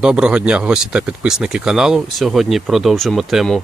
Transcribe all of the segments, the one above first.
Доброго дня, гості та підписники каналу. Сьогодні продовжимо тему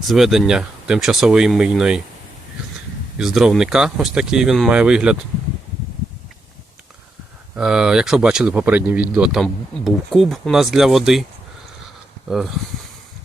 зведення тимчасової мийної із дровника. Ось такий він має вигляд. Е, якщо бачили попереднє відео, там був куб у нас для води. Е,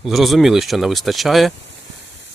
зрозуміли, що не вистачає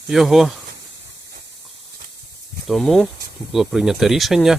його. Тому було прийнято рішення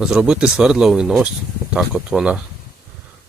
зробити свердловину. Ось так от вона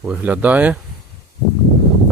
виглядає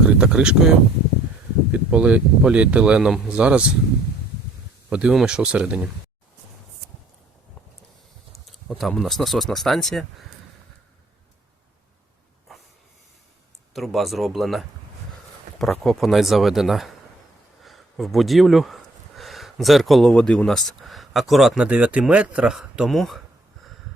накрита кришкою під полі... поліетиленом. Зараз подивимося, що всередині. Отам у нас насосна станція. Труба зроблена, прокопана і заведена в будівлю. Дзеркало води у нас акурат на 9 метрах, тому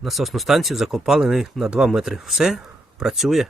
насосну станцію закопали на 2 метри. Все працює.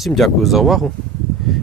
Всім дякую за увагу.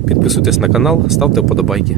Підписуйтесь на канал, ставте вподобайки.